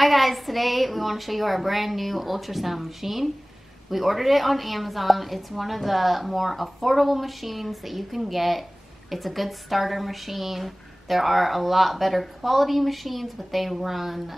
Hi guys, today we want to show you our brand new ultrasound machine. We ordered it on Amazon. It's one of the more affordable machines that you can get. It's a good starter machine. There are a lot better quality machines, but they run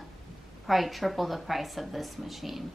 probably triple the price of this machine.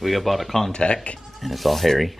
We bought a Contec, and it's all hairy.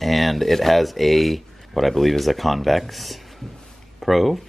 And it has a, what I believe is a convex probe.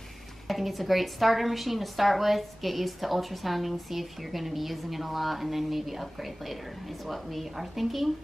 I think it's a great starter machine to start with. Get used to ultrasounding, see if you're going to be using it a lot, and then maybe upgrade later is what we are thinking.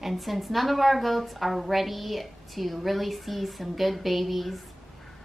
And since none of our goats are ready to really see some good babies,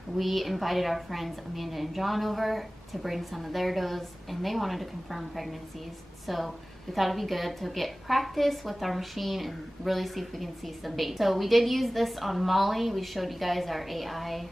we invited our friends Amanda and John over to bring some of their does, and they wanted to confirm pregnancies. So we thought it'd be good to get practice with our machine and really see if we can see some babies. So we did use this on Molly. We showed you guys our AI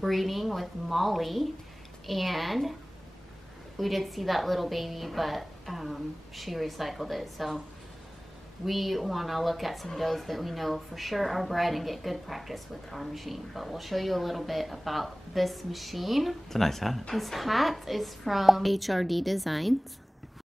breeding with Molly and we did see that little baby but um, she recycled it so we want to look at some does that we know for sure are bred and get good practice with our machine but we'll show you a little bit about this machine. It's a nice hat. This hat is from HRD Designs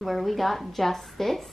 where we got Justice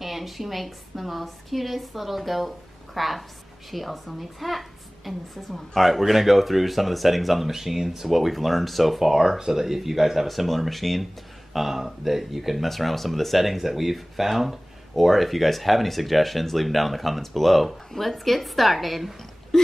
and she makes the most cutest little goat crafts she also makes hats and this is one. All right, we're gonna go through some of the settings on the machine, so what we've learned so far, so that if you guys have a similar machine, uh, that you can mess around with some of the settings that we've found, or if you guys have any suggestions, leave them down in the comments below. Let's get started.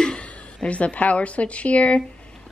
There's the power switch here.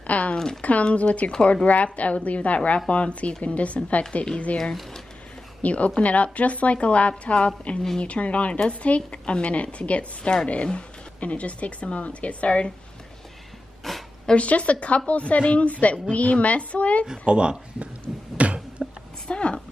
Um, comes with your cord wrapped. I would leave that wrap on so you can disinfect it easier. You open it up just like a laptop and then you turn it on. It does take a minute to get started and it just takes a moment to get started. There's just a couple settings that we mess with. Hold on. Stop.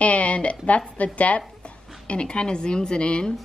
and that's the depth and it kind of zooms it in.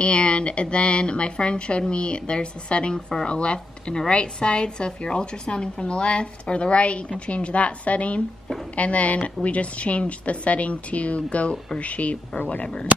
And then my friend showed me there's a setting for a left and a right side. So if you're ultrasounding from the left or the right, you can change that setting. And then we just changed the setting to goat or sheep or whatever.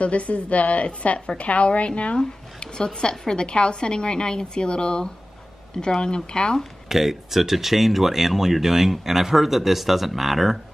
So this is the, it's set for cow right now. So it's set for the cow setting right now. You can see a little drawing of cow. Okay, so to change what animal you're doing, and I've heard that this doesn't matter,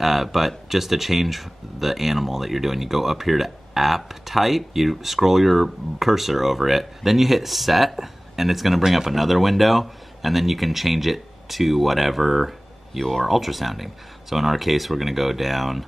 uh, but just to change the animal that you're doing, you go up here to app type, you scroll your cursor over it, then you hit set, and it's gonna bring up another window, and then you can change it to whatever you're ultrasounding. So in our case, we're gonna go down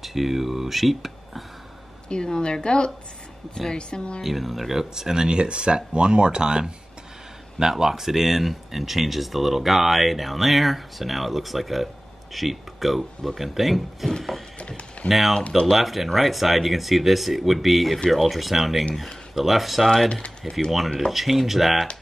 to sheep, even though they're goats. It's yeah. very similar. Even though they're goats. And then you hit set one more time. That locks it in and changes the little guy down there. So now it looks like a sheep goat looking thing. Now the left and right side, you can see this it would be if you're ultrasounding the left side. If you wanted to change that,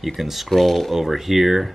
you can scroll over here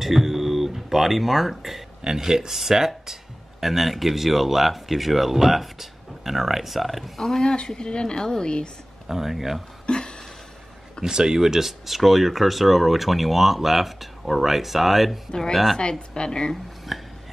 to body mark and hit set and then it gives you a left, gives you a left and a right side. Oh my gosh, we could have done Eloise. Oh, there you go. and so you would just scroll your cursor over which one you want, left or right side. The right that, side's better.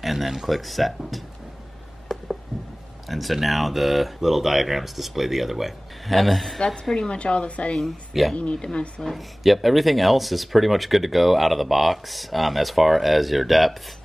And then click set. And so now the little diagrams display the other way. And that's, that's pretty much all the settings yeah. you need to mess with. Yep, everything else is pretty much good to go out of the box um, as far as your depth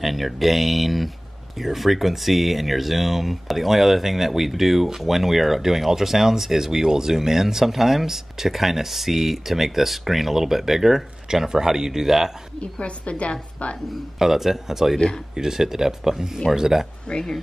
and your gain your frequency and your zoom. The only other thing that we do when we are doing ultrasounds is we will zoom in sometimes to kind of see, to make the screen a little bit bigger. Jennifer, how do you do that? You press the depth button. Oh, that's it? That's all you do? Yeah. You just hit the depth button? Yeah. Where is it at? Right here.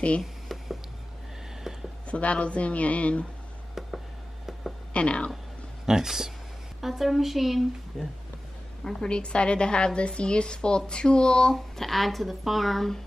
See? So that'll zoom you in and out. Nice. That's our machine. Yeah. We're pretty excited to have this useful tool to add to the farm.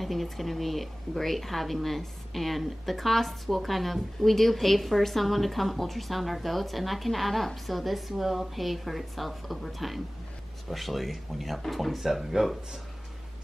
I think it's going to be great having this. And the costs will kind of, we do pay for someone to come ultrasound our goats, and that can add up. So this will pay for itself over time. Especially when you have 27 goats.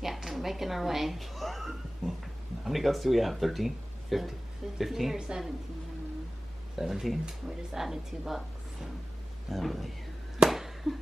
Yeah, we're making our way. How many goats do we have? 13? 15? 15, 15? or 17? 17? We just added two bucks. So. Oh, Emily. All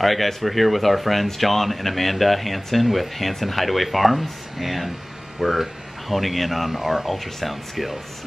right, guys, we're here with our friends John and Amanda Hanson with Hanson Hideaway Farms, and we're honing in on our ultrasound skills.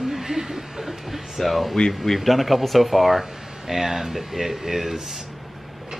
so we've we've done a couple so far, and it is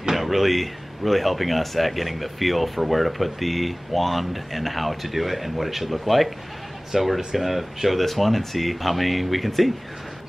you know, really, really helping us at getting the feel for where to put the wand and how to do it and what it should look like. So we're just gonna show this one and see how many we can see.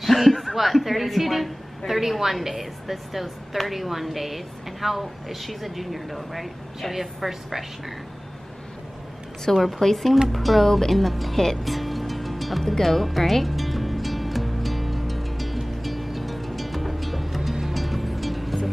She's what, 32 days? 31 days. This does 31 days. And how, she's a junior though, right? She'll be a first freshener. So we're placing the probe in the pit of the goat, right?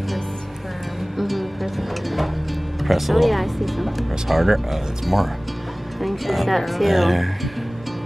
Press firm. Mm-hmm, press. Press a Oh yeah, I see some. Press harder. Oh, it's more. I think she's Up got two. There.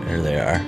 There they are.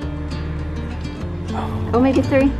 Oh, maybe three.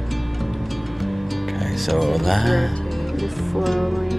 Okay, so that. Just slowly.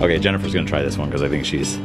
Okay, Jennifer's gonna try this one because I think she's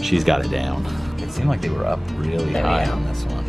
she's got it down. It seemed like they were up really There high on this one.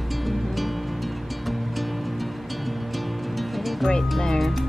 I think right there.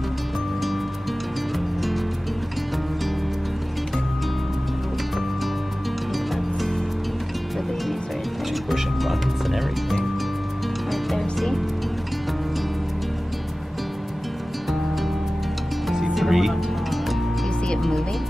Moving?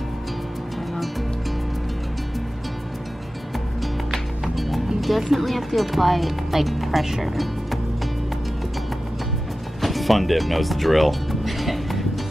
You definitely have to apply like pressure. Fun dip knows the drill.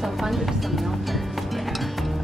So fun to some milkers.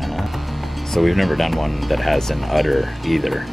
Uh, so we've never done one that has an udder either.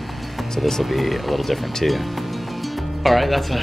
So this will be a little different too. All right, that's a,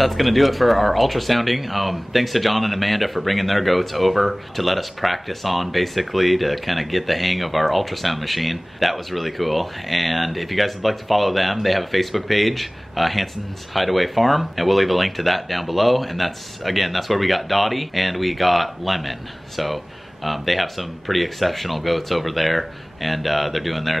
that's gonna do it for our ultrasounding. Um, thanks to John and Amanda for bringing their goats over to let us practice on basically to kind of get the hang of our ultrasound machine. That was really cool. And if you guys would like to follow them, they have a Facebook page, uh, Hanson's Hideaway Farm, and we'll leave a link to that down below. And that's, again, that's where we got Dottie and we got Lemon. So um, they have some pretty exceptional goats over there and uh, they're doing their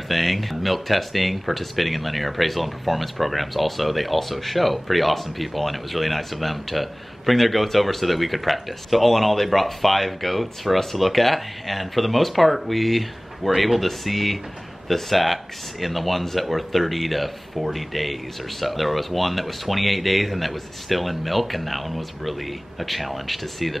thing. Milk testing, participating in linear appraisal and performance programs also. They also show pretty awesome people and it was really nice of them to bring their goats over so that we could practice. So all in all, they brought five goats for us to look at. And for the most part, we were able to see the sacks in the ones that were 30 to 40 days or so. There was one that was 28 days and that was still in milk and that one was really a challenge to see the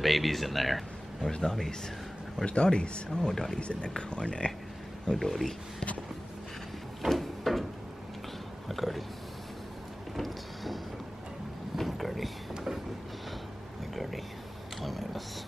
babies in there. Where's Dottie's? Where's Dottie's? Oh, Dottie's in the corner. Oh, Dottie. Hi, Cardi. Hi, Cardi. Oh, goodness.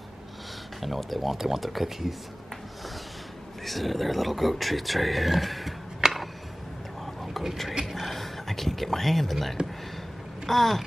I know what they want. They want their cookies. These are their little goat treats right here. They want a little goat treat. I can't get my hand in there. Ah.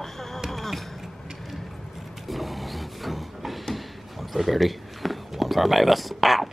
ah. One for Gertie, Ow!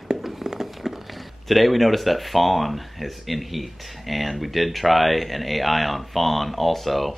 Today we noticed that Fawn is in heat, and we did try an AI on Fawn also,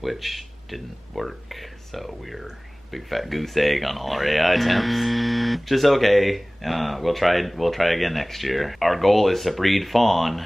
which didn't work. So we're big fat goose egg on all our AI attempts, is okay. Uh, we'll try. We'll try again next year. Our goal is to breed Fawn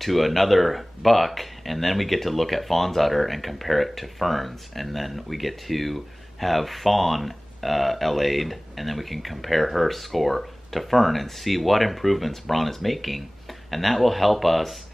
to another buck, and then we get to look at Fawn's udder and compare it to Fern's, and then we get to have Fawn uh, LA'd, and then we can compare her score to Fern and see what improvements Braun is making, and that will help us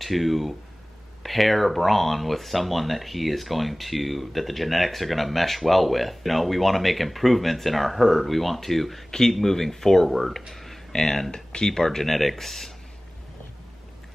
to pair Braun with someone that he is going to that the genetics are going to mesh well with. You know, we want to make improvements in our herd. We want to keep moving forward and keep our genetics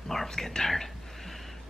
my arm's getting tired.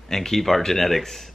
And keep our genetics,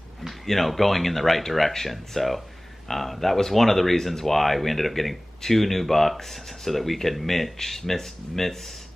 you know, going in the right direction. So uh, that was one of the reasons why we ended up getting two new bucks so that we could mitch, miss, miss,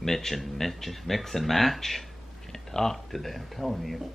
mitch and mitch, mix and match. Can't talk today. I'm telling you.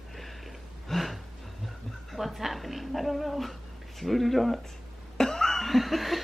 What's happening? I don't know. It's voodoo donuts.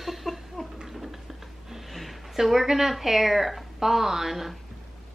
So we're gonna pair Fawn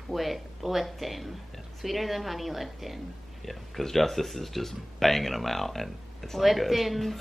with Lipton. Yeah. Sweeter than honey Lipton. Yeah, because Justice is just banging them out, and it's. Lipton's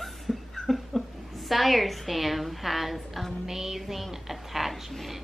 sire stem has amazing attachment.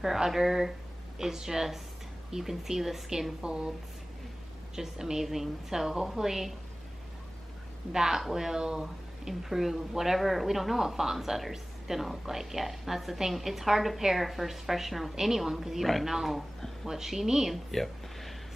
Her udder is just, you can see the skin folds, just amazing. So hopefully that will improve whatever, we don't know what Fawn's udder's gonna look like yet. That's the thing, it's hard to pair a first freshener with anyone because you Right. don't know what she needs. Yep.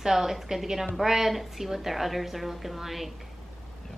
So it's good to get them bred, see what their udders are looking like,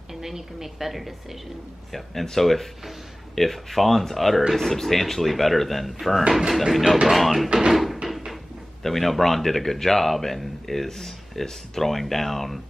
and then you can make better decisions. Yeah, and so if if Fawn's udder is substantially better than Fern's, then we know Braun. Then we know Braun did a good job and is is throwing down,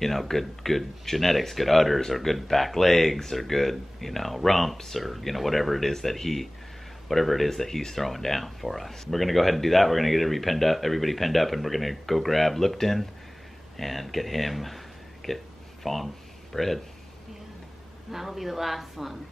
you know, good good genetics, good udders, or good back legs, or good you know rumps, or you know whatever it is that he, whatever it is that he's throwing down for us. We're gonna go ahead and do that. We're gonna get everybody penned up, everybody penned up, and we're gonna go grab Lipton, and get him, get Fawn bred. That'll be the last one.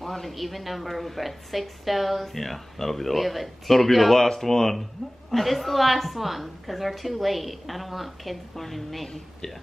We'll have an even number. We've got six does. Yeah, that'll be the We have a that'll be the last one. That is the last one because we're too late. I don't want kids born in May. Yeah.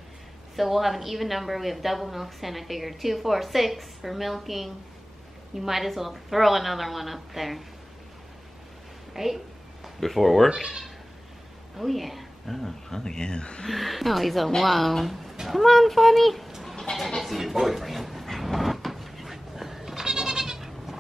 So we'll have an even number. We have double milks in. I figured two, four, six for milking. You might as well throw another one up there. Right? Before work. Oh yeah. Oh, oh yeah. Oh, he's alone. Come on, funny. See your boyfriend.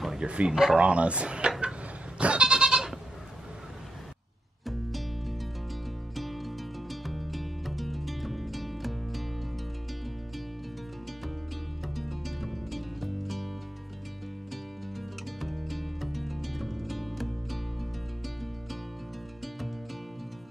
Like you're feeding piranhas.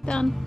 Done.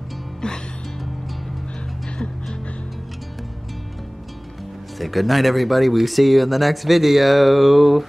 Say good night, everybody. We see you in the next video.